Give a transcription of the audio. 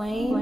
explain